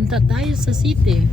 Punta tayo sa city.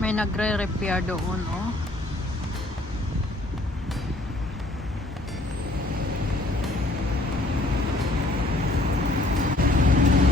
May nagre-repair doon, oh.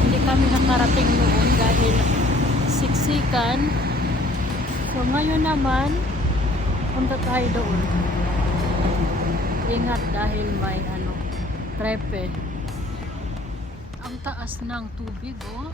Hindi kami nakarating noon dahil siksikan. So ngayon naman, punta tayo doon. Ingat dahil may ano, trepe. Ang taas ng tubig, oh.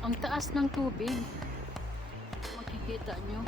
Ang taas ng tubig. Makikita nyo.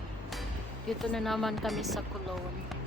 Dito na naman kami sa Cologne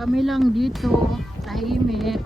kami lang dito tahimik.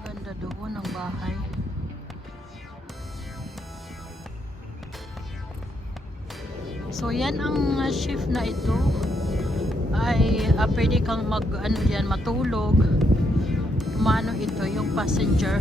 Ganda doon ang bahay so yan ang uh, shift na ito. Ay ah, pwede kang mag ano diyan matulog. Umano ito yung passenger.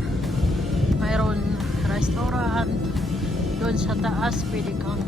Mayroon restaurant. Doon sa taas pwede kang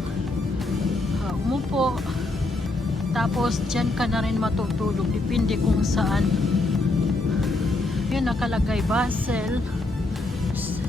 ah, umupo. Tapos dyan ka na rin matutulog depende kung saan. Yun nakalagay Basel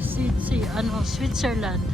si, si ano Switzerland.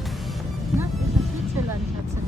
Na Switzerland? Sa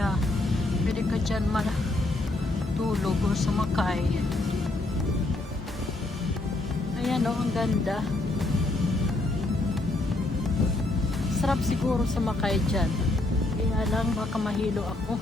na yeah pwede ka dyan matulog o sumakay Ayan o, ang ganda. Sarap siguro sumakay dyan. Kaya lang, baka mahilo ako.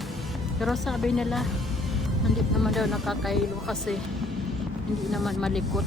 Pero sabi nila, hindi naman daw nakakahilo kasi hindi naman malikot.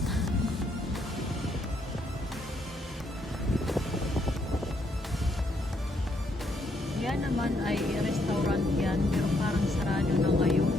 Naman ay restaurant yan, pero parang sarado na ngayon.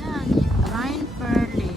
Yan, Rhine Perle.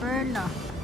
Perla. Ayan.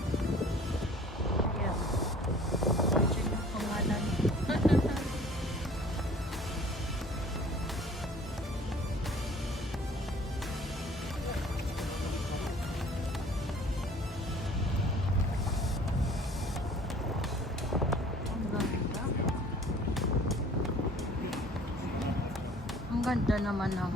Ganda naman ng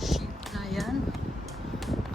ship na yan.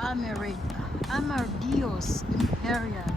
Amerid, Amardios Imperial.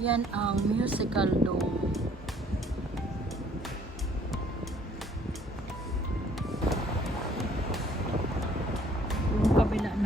Yan ang musical dome.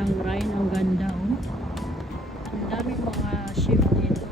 Ng Rhine, ang ganda oh. Ang daming mga ship dito.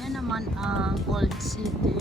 Yan naman ang Old City.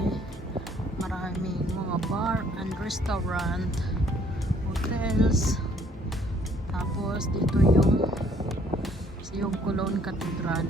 Maraming mga bar and restaurant, hotels. Tapos dito yung yung Cologne Cathedral.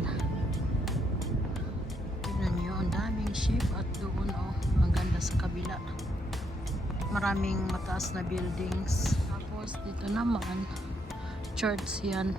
Tingnan nyo, ang daming ship at doon oh, ang ganda sa kabila maraming mataas na buildings. Tapos dito naman church yan.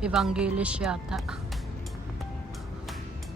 Evangelist yata.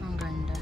Ang ganda.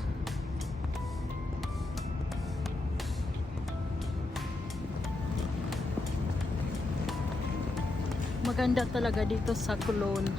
Maganda talaga dito sa Cologne.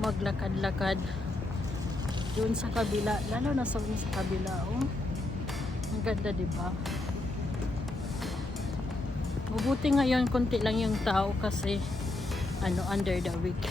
Maglakad-lakad. Doon sa kabila lalo na sa, sa kabila oh. Ang ganda di ba Mabuti ngayon konti lang yung tao kasi ano under the week.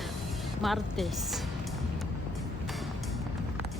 Martes.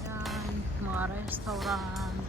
Yan, mga restaurant.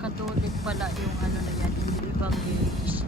Catholic pala yung ano na yan, hindi evangelist.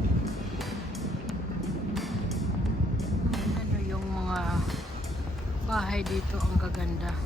Ano yung mga bahay dito ang gaganda.